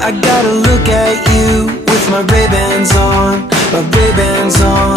I gotta look at you with my Ray-Bans on, my Ray-Bans on.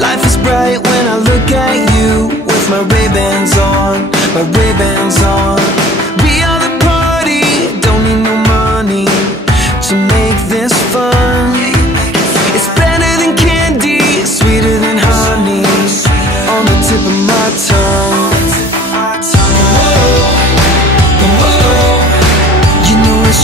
Life is bright when I look at you with my Ray-Bans on, my Ray-Bans on.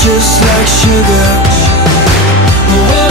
Just like sugar. whoa,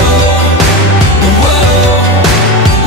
whoa.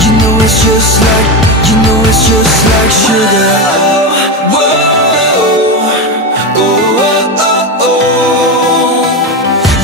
You know it's just like, you know it's just like sugar.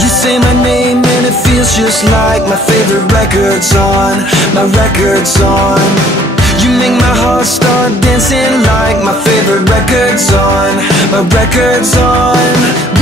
You say my name and it feels just like my favorite record's on, my record's on. You make my heart start dancing like my favorite record's on, my record's on.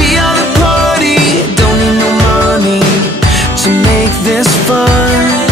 To make this fun.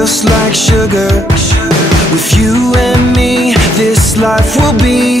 Just like sugar. With you and me, this life will be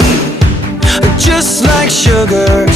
just like sugar.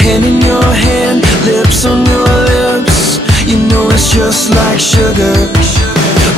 Hand in your hand, lips on your lips. You know it's just like sugar.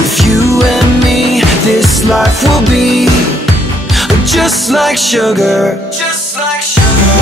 With you and me, this life will be just like sugar. Just like sugar.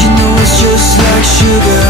You know it's just like sugar.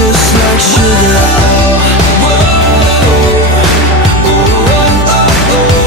Just like sugar.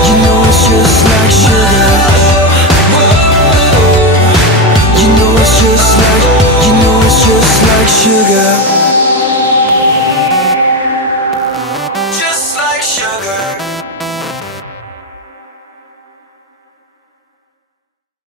You know it's just like sugar. You know it's just like, you know it's just like sugar.